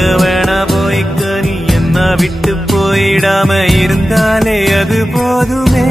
எங்க வேணா போய்க்க நீ என்ன விட்டு போயிடாம இருந்தாலே அது போதுமே.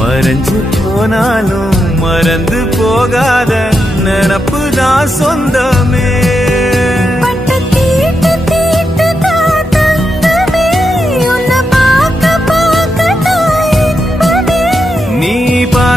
மறைஞ்சு போனாலும் மறந்து போகாத நினப்பு தான் சொந்தமே.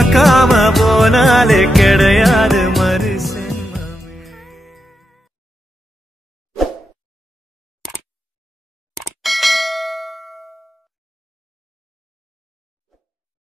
பார்க்காம போனாலே கிடையாது.